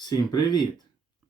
Всім привіт!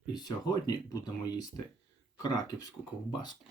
І сьогодні будемо їсти краківську ковбаску.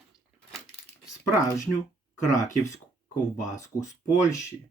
Справжню краківську ковбаску з Польщі.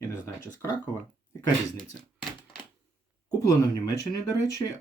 Я не знаю, чи з Кракова. Яка різниця? Куплено в Німеччині, до речі.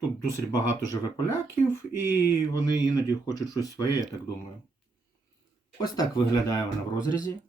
Тут досить багато живе поляків, і вони іноді хочуть щось своє, я так думаю. Ось так виглядає вона в розрізі.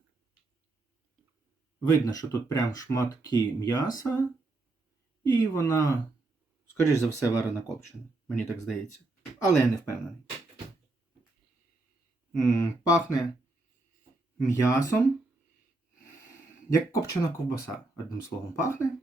Видно, що тут прям шматки м'яса, і вона Скоріш за все, варена копчена, мені так здається. Але я не впевнений. Пахне м'ясом. Як копчена ковбаса, одним словом, пахне.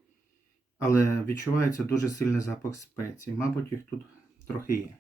Але відчувається дуже сильний запах спецій. Мабуть, їх тут трохи є.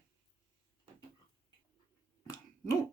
Ну,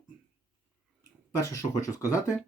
перше, що хочу сказати,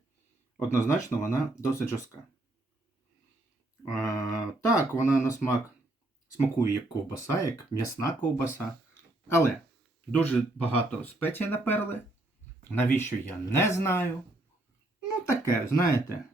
однозначно вона досить жорстка. А, так, вона на смак смакує як ковбаса, як м'ясна ковбаса. Але дуже багато спецій наперли. Навіщо я не знаю. Ну, таке, знаєте.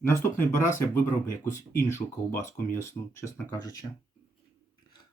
Наступний раз я б вибрав би якусь іншу ковбаску м'ясну, чесно кажучи.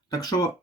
Так що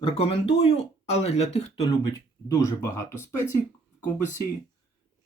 рекомендую, але для тих, хто любить дуже багато спецій в ковбасі,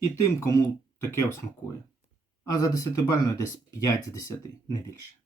і тим, кому таке смакує. А за 10 бальною десь 5 з 10, не більше.